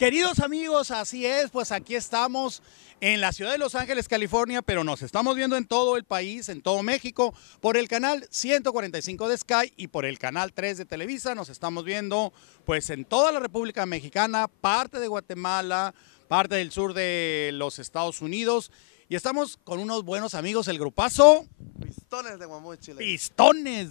Queridos amigos, así es, pues aquí estamos en la ciudad de Los Ángeles, California, pero nos estamos viendo en todo el país, en todo México, por el canal 145 de Sky y por el canal 3 de Televisa. Nos estamos viendo pues en toda la República Mexicana, parte de Guatemala, parte del sur de los Estados Unidos. Y estamos con unos buenos amigos, el grupazo Pistones de Guamuchil. Pistones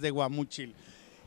de Guamuchil.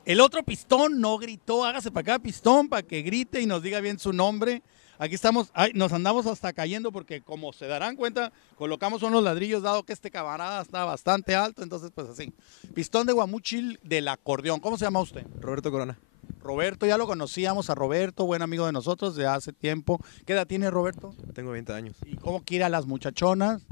El otro pistón no gritó, hágase para acá pistón para que grite y nos diga bien su nombre. Aquí estamos, ay, nos andamos hasta cayendo porque como se darán cuenta, colocamos unos ladrillos dado que este camarada está bastante alto, entonces pues así. Pistón de Guamuchil del acordeón. ¿Cómo se llama usted? Roberto Corona. Roberto, ya lo conocíamos a Roberto, buen amigo de nosotros de hace tiempo. ¿Qué edad tiene Roberto? Tengo 20 años. ¿Y cómo quiere a las muchachonas?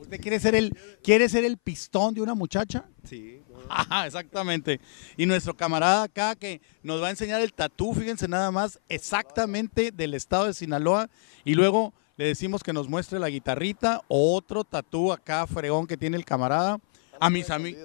¿Usted quiere ser el, quiere ser el pistón de una muchacha? Sí. Exactamente. Y nuestro camarada acá que nos va a enseñar el tatú, fíjense nada más, exactamente del estado de Sinaloa. Y luego le decimos que nos muestre la guitarrita, otro tatú acá fregón que tiene el camarada. A mis amigos,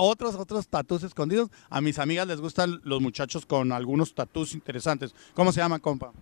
otros, otros tatús escondidos. A mis amigas les gustan los muchachos con algunos tatús interesantes. ¿Cómo se llama, compa?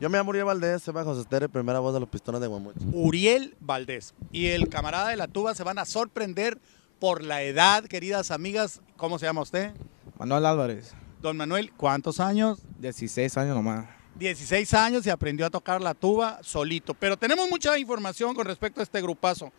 Yo me llamo Uriel Valdés, soy bajo Estéreo, primera voz de los Pistones de Guamuchil. Uriel Valdés. Y el camarada de la tuba se van a sorprender por la edad, queridas amigas. ¿Cómo se llama usted? Manuel Álvarez, Don Manuel, ¿cuántos años? 16 años nomás. 16 años y aprendió a tocar la tuba solito. Pero tenemos mucha información con respecto a este grupazo.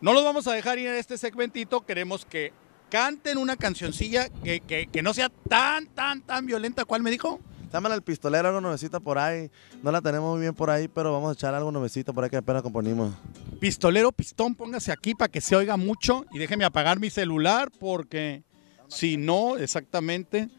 No los vamos a dejar ir en este segmentito. Queremos que canten una cancioncilla que, que- que no sea tan, tan, tan violenta. ¿Cuál me dijo? Llámala el pistolero, algo nuevecita por ahí. No la tenemos muy bien por ahí, pero vamos a echar algo nuevecito por ahí que apenas componimos. Pistolero, pistón, póngase aquí para que se oiga mucho y déjeme apagar mi celular porque si no, exactamente.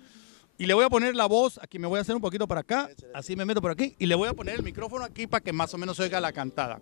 Y le voy a poner la voz, aquí me voy a hacer un poquito para acá, así me meto por aquí y le voy a poner el micrófono aquí para que más o menos oiga la cantada.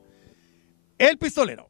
El pistolero.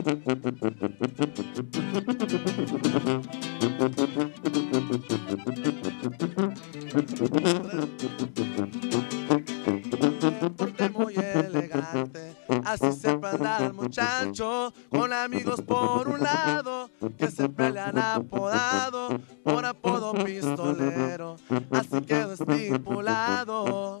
Muy elegante, así siempre anda el muchacho, con amigos por un lado, que siempre le han apodado, por apodo pistolero, así quedó estipulado.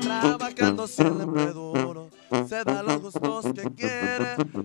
Trabajando siempre duro, se da los gustos que quiere,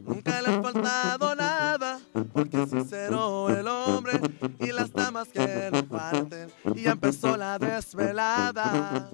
nunca le ha faltado nada, porque es sincero el hombre y las damas que le falten, y ya empezó la desvelada.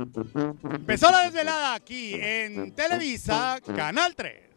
Empezó la desvelada aquí en Televisa, Canal 3.